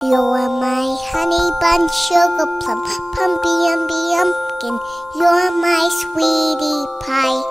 You're my honey bun, sugar plum, pumpy umby umpkin. You're my sweetie pie.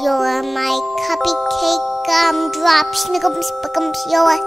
You're my cupcake gumdrop, snickums, spickums. You're